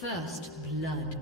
First blood.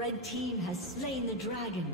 Red team has slain the dragon.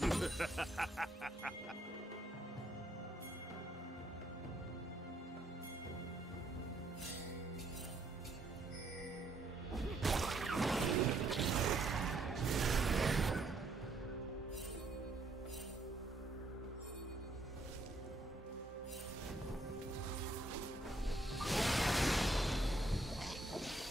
Ha ha ha ha ha!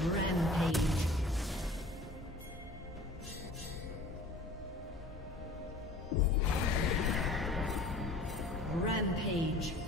Rampage. Rampage.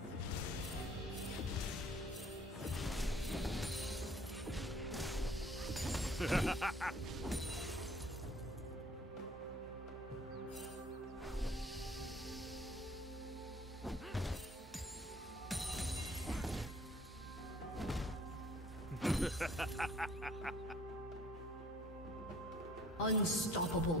Unstoppable.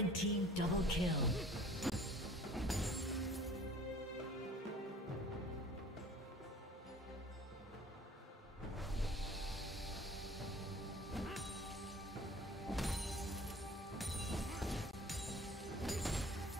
Red Team double kill.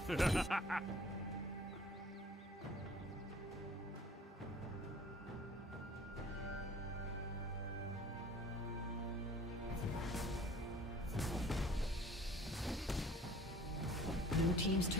Blue Team's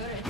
turret